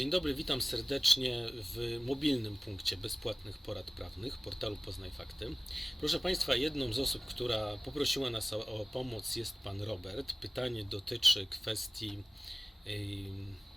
Dzień dobry, witam serdecznie w mobilnym punkcie bezpłatnych porad prawnych portalu Poznaj Fakty. Proszę Państwa, jedną z osób, która poprosiła nas o, pomoc jest Pan Robert. Pytanie dotyczy kwestii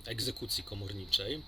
egzekucji komorniczej.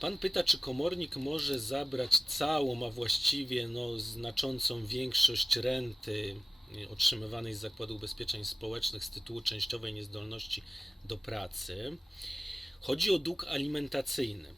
Pan pyta, czy komornik może zabrać całą, a właściwie no, znaczącą większość renty otrzymywanej z Zakładu Ubezpieczeń Społecznych z tytułu częściowej niezdolności do pracy. Chodzi o dług alimentacyjny.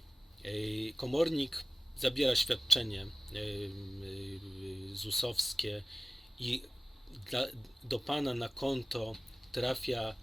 Ej, Komornik zabiera świadczenie ej, ej, ZUS-owskie i do pana na konto trafia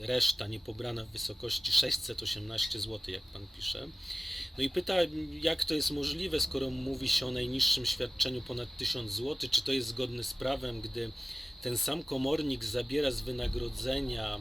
reszta niepobrana w wysokości 618 zł, jak pan pisze. No i pyta, jak to jest możliwe, skoro mówi się o najniższym świadczeniu ponad 1000 zł, czy to jest zgodne z prawem, gdy ten sam komornik zabiera z wynagrodzenia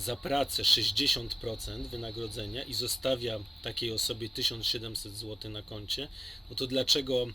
za pracę 60% wynagrodzenia i zostawia takiej osobie 1700 zł na koncie, no to dlaczego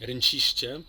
renciście,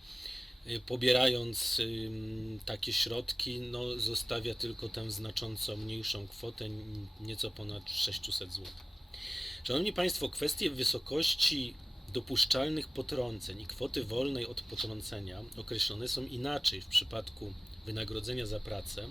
y, pobierając takie środki, no zostawia tylko tę znacząco mniejszą kwotę, nieco ponad 600 zł. Szanowni Państwo, kwestie wysokości dopuszczalnych potrąceń i kwoty wolnej od potrącenia określone są inaczej w przypadku wynagrodzenia za pracę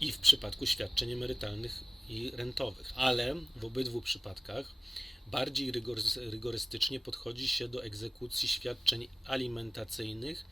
i w przypadku świadczeń emerytalnych i rentowych, ale w obydwu przypadkach bardziej rygorys- rygorystycznie podchodzi się do egzekucji świadczeń alimentacyjnych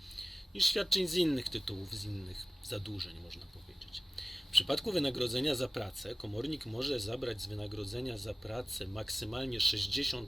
niż świadczeń z innych tytułów, z innych zadłużeń, można powiedzieć. W przypadku wynagrodzenia za pracę komornik może zabrać z wynagrodzenia za pracę maksymalnie 60%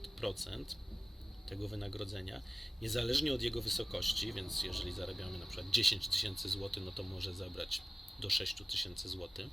tego wynagrodzenia, niezależnie od jego wysokości, więc jeżeli zarabiamy na przykład 10 tysięcy złotych, no to może zabrać do 6 tysięcy złotych.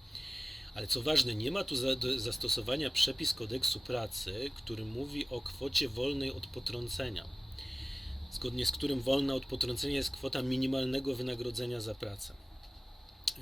Ale co ważne, nie ma tu zastosowania przepis kodeksu pracy, który mówi o kwocie wolnej od potrącenia, zgodnie z którym wolna od potrącenia jest kwota minimalnego wynagrodzenia za pracę.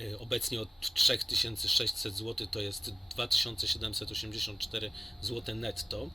Y, Obecnie od 3600 zł to jest 2784 zł netto,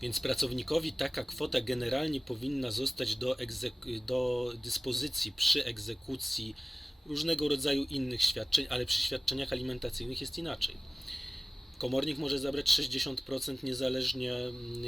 więc pracownikowi taka kwota generalnie powinna zostać do, do dyspozycji przy egzekucji różnego rodzaju innych świadczeń, ale przy świadczeniach alimentacyjnych jest inaczej. Komornik może zabrać 60% niezależnie mm,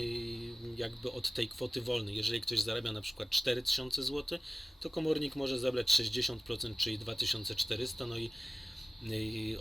jakby od tej kwoty wolnej. Jeżeli ktoś zarabia na przykład 4000 zł, to komornik może zabrać 60%, czyli 2400, no i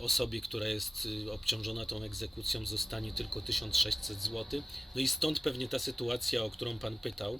osobie, która jest y, obciążona tą egzekucją, zostanie tylko 1600 zł. No i stąd pewnie ta sytuacja, o którą Pan pytał,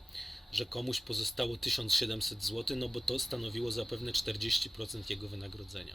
że komuś pozostało 1700 zł, no bo to stanowiło zapewne 40% jego wynagrodzenia.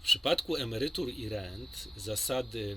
W przypadku emerytur i rent zasady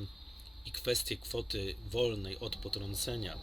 i kwestie kwoty wolnej od potrącenia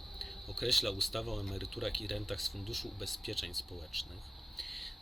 określa ustawa o emeryturach i rentach z Funduszu Ubezpieczeń Społecznych.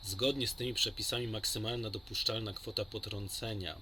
Zgodnie z tymi przepisami maksymalna dopuszczalna kwota potrącenia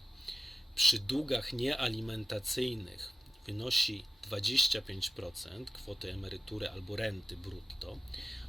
przy długach niealimentacyjnych wynosi 25% kwoty emerytury albo renty brutto,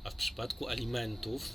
a w przypadku alimentów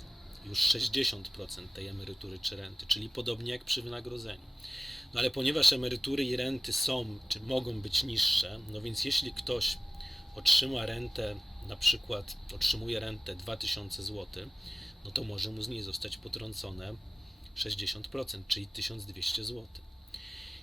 już 60% tej emerytury czy renty, czyli podobnie jak przy wynagrodzeniu. No ale ponieważ emerytury i renty są, czy mogą być niższe, no więc jeśli ktoś otrzyma rentę, na przykład otrzymuje rentę 2000 zł, no to może mu z niej zostać potrącone 60%, czyli 1200 zł.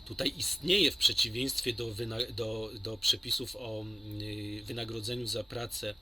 Tutaj istnieje w przeciwieństwie do, do, do przepisów o y, wynagrodzeniu za pracę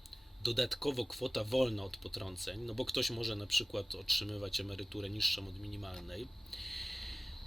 dodatkowo kwota wolna od potrąceń, no bo ktoś może na przykład otrzymywać emeryturę niższą od minimalnej,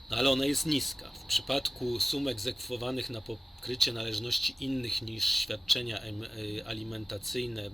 no ale ona jest niska. W przypadku sum egzekwowanych na pokrycie należności innych niż świadczenia y, alimentacyjne,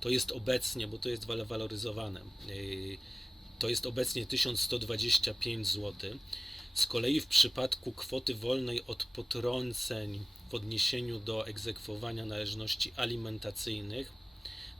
to jest obecnie, bo to jest wal- waloryzowane, y, to jest obecnie 1125 zł. Z kolei w przypadku kwoty wolnej od potrąceń w odniesieniu do egzekwowania należności alimentacyjnych,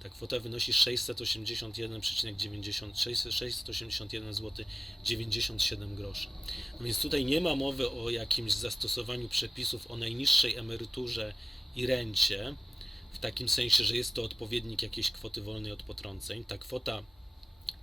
ta kwota wynosi 681,90 681 zł 97 groszy. No więc tutaj nie ma mowy o jakimś zastosowaniu przepisów o najniższej emeryturze i rencie, w takim sensie, że jest to odpowiednik jakiejś kwoty wolnej od potrąceń. Ta kwota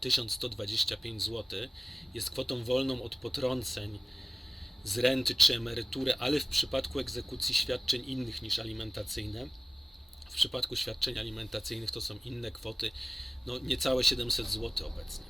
1125 zł jest kwotą wolną od potrąceń z renty czy emerytury, ale w przypadku egzekucji świadczeń innych niż alimentacyjne. W przypadku świadczeń alimentacyjnych to są inne kwoty, no niecałe 700 zł obecnie.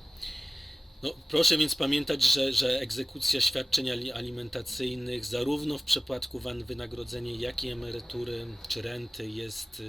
No, proszę więc pamiętać, że, że egzekucja świadczeń ali- alimentacyjnych, zarówno w przypadku wynagrodzenia, jak i emerytury czy renty, jest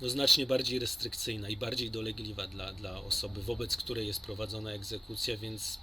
no, znacznie bardziej restrykcyjna i bardziej dolegliwa dla, dla osoby, wobec której jest prowadzona egzekucja, więc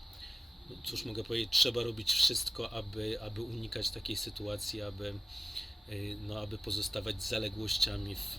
no, cóż mogę powiedzieć, trzeba robić wszystko, aby, aby unikać takiej sytuacji, aby, y, no, aby pozostawać zaległościami w,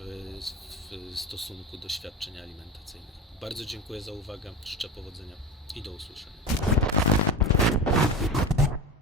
w stosunku do świadczeń alimentacyjnych. Bardzo dziękuję za uwagę, życzę powodzenia i do usłyszenia.